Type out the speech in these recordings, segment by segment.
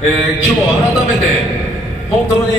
えー今日改めて本当に、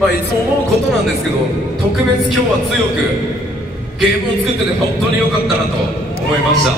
まあ、いつも思うことなんですけど特別今日は強くゲームを作ってて本当に良かったなと思いました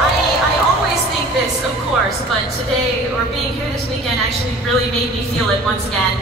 I, I always think this, of course, but today, or being here this weekend, actually really made me feel it once again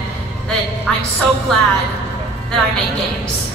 that I'm so glad that I make games.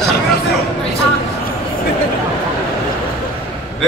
喋らせろ We talk.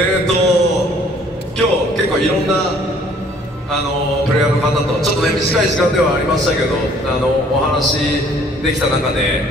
えーと今日結構いろんなあのプレイヤーの方とちょっとね短い時間ではありましたけどあのお話できた中で、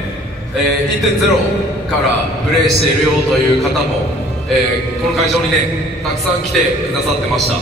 えー1.0からプレイしているよという方も、えーこの会場にねたくさん来てくださってました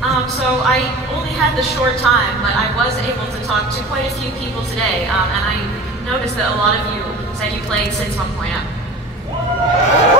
Um, so I only had the short time, but I was able to talk to quite a few people today, um, and I noticed that a lot of you said you played since 1.0.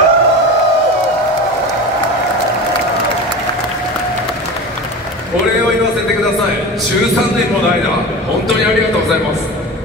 お礼を言わせてください。13年もの間本当にありがとうございます。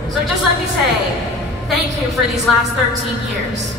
So just let me say thank you for these last 13 years.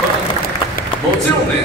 まあもちろんね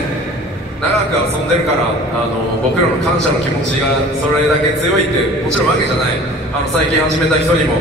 長く遊んでるからあの僕らの感謝の気持ちがそれだけ強いってもちろんわけじゃない。あの最近始めた人にも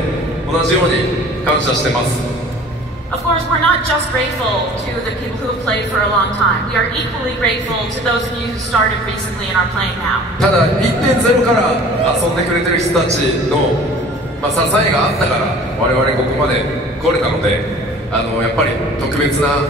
同じように感謝してます Of course, we're not just grateful to the people who have played for a long time. We are equally grateful to those of you who started recently and are playing now. ただ1.0から遊んでくれてる人たちの、まあ、支えがあったから我々ここまで来れたのであのやっぱり特別な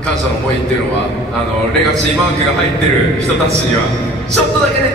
感謝の思いっていうのはあのレガシーマークが入ってる人たちにはちょっとだけね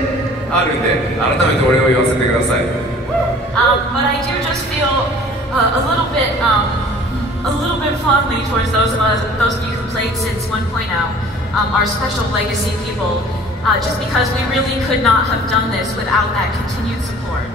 あるんで改めてお礼を言わせてください Um, but I do little bit fondly towards those of us, those of you who played since 1.0, um, our special legacy people, uh, just because we really could not have done this without that continued support.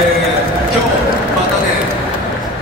えー今日またね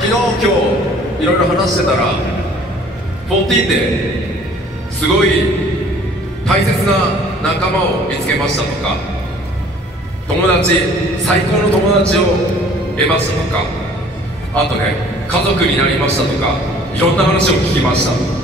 昨日今日いろいろ話してたら14ですごい大切な仲間を見つけましたとか 友達最高の友達を得ましたとかあとね家族になりましたとかいろんな話を聞きました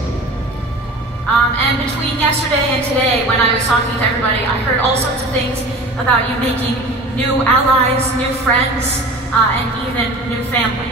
Um, and between yesterday and today, when I was talking to everybody, I heard all sorts of things about you making new allies, new friends, uh, and even new family.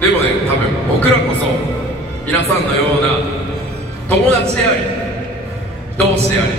でもね多分僕らこそ皆さんのような友達であり同志であり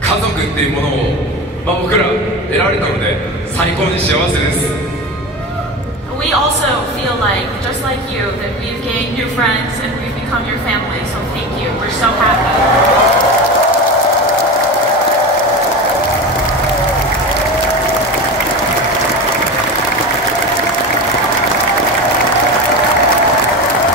家族っていうものを、まあ、僕ら得られたので最高に幸せです We also feel like, just like you, that we've gained new friends and we've become your family. So thank you. We're so happy.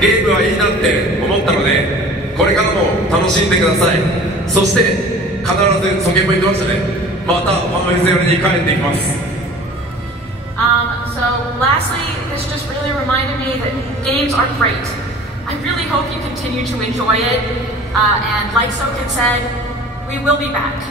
ゲームはいいなって思ったのでこれからも楽しんでくださいそして必ずソケンも言ってましたねまたファンフェス寄りに帰っていきます Um, so lastly, this just really reminded me that games are great. I really hope you continue to enjoy it. Uh, and like Soken said, we will be back.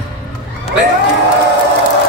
Thank you